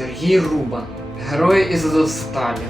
Сергій Рубан, герой із Азовсталі.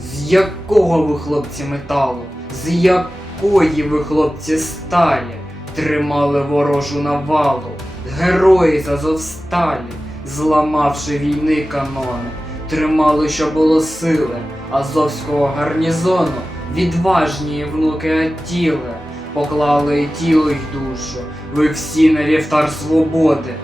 З якого ви хлопці металу? З якої ви хлопці сталі? Тримали ворожу навалу, герої з Азовсталі, зламавши війни канони, тримали, що було сили, Азовського гарнізону, відважні внуки Атіли, поклали і тіло, й душу, ви всі на вівтар свободи,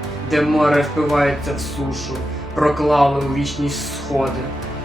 де море впивається в сушу, проклали у вічність сходи,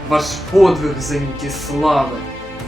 ваш подвиг зеніті слави,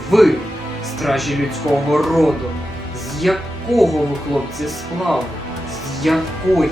ви, стражі людського роду, з якого ви, хлопці, сплаву, з якої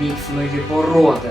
міцної породи,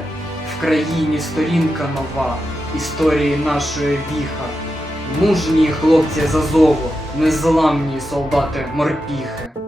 в країні сторінка нова, історії нашої віха, мужні хлопці з Азову, незламні солдати морпіхи.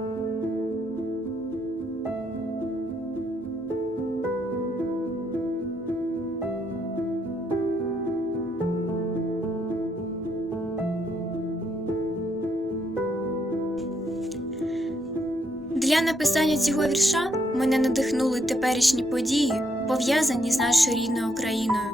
Для написання цього вірша мене надихнули теперішні події, пов'язані з нашою рідною Україною.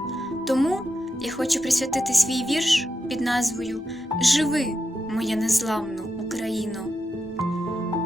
Тому я хочу присвятити свій вірш під назвою Живи, моя незламна Україно.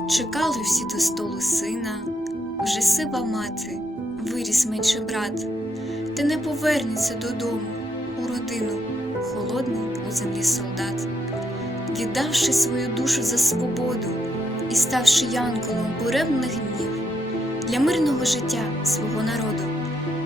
Чекали всі до столу сина, вже сива мати, виріс менший брат, та не повернеться додому у родину, холодний у землі солдат, віддавши свою душу за свободу і ставши янголом буремних днів для мирного життя свого народу,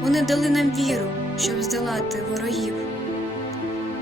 вони дали нам віру, щоб здолати ворогів.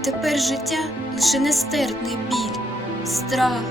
Тепер життя лише нестерпний біль, страх,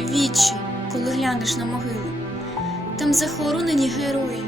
відчай, коли глянеш на могилу. Там захоронені герої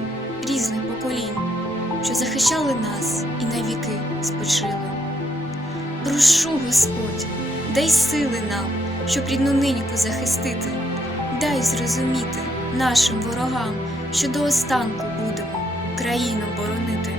різних поколінь, що захищали нас і навіки спочили. Прошу, Господь, дай сили нам, щоб рідну неньку захистити. Дай зрозуміти нашим ворогам, що до останку будемо країну боронити.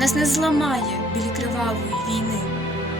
Нас не зламає білі кривавої війни,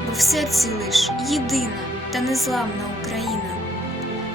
бо в серці лиш єдина та незламна Україна.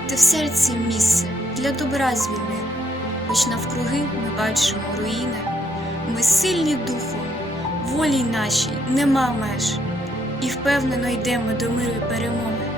Ти в серці місце для добра звільни, хоч навкруги ми бачимо руїни. Ми сильні духом, волі нашій нема меж, і впевнено йдемо до миру і перемоги.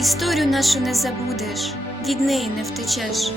Історію нашу не забудеш, від неї не втечеш.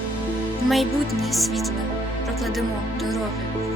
В майбутнє світле прокладемо дороги.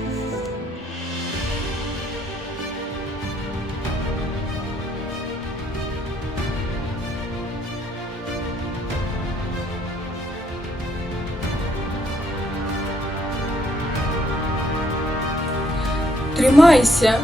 Тримайся,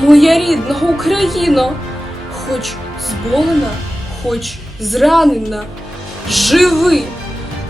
моя рідна Україно, хоч зболена, хоч зранена, живи,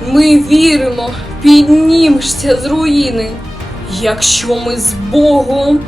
ми віримо, піднімешся з руїни. Якщо ми з Богом,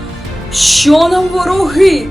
що нам вороги?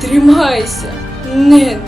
Тримайся, нене,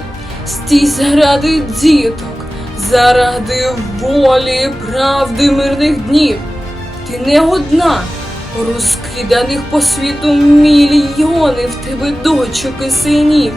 стій заради діток, заради волі, правди мирних днів. Ти не одна, розкиданих по світу мільйони в тебе дочок і синів.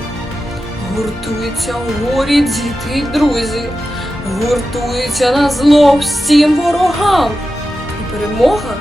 Гуртуються в горі діти й друзі, гуртуються на зло всім ворогам. І перемога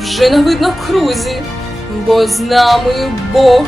вже на виднокрузі, бо з нами Бог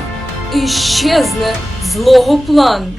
і щезне злого план.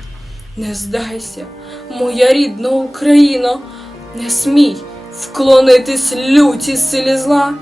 Не здайся, моя рідна Україно, не смій вклонитись люті силі зла,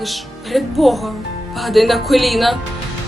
лиш перед Богом падай на коліна,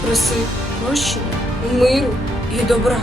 проси прощення, миру і добра.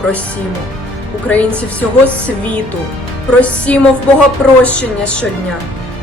Просімо, українці всього світу, просімо в Бога прощення щодня,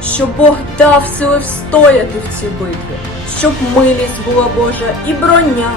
щоб Бог дав сили встояти в цій битві, щоб милість була Божа і броня,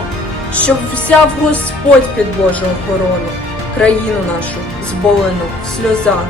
щоб взяв Господь під Божу охорону, країну нашу зболену в сльозах,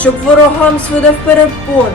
щоб ворогам свидав перепон,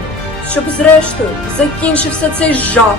щоб зрештою закінчився цей жах.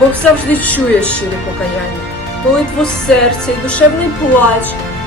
Бог завжди чує щирі покаяння, молитву серця і душевний плач.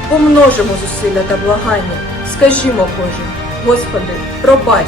Помножимо зусилля та благання. Скажімо кожен, Господи, пробач,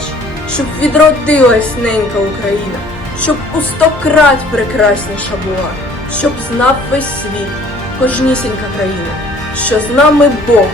щоб відродилась ненька Україна, щоб у стократ прекрасніша була, щоб знав весь світ, кожнісінька країна, що з нами Бог,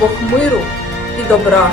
Бог миру і добра.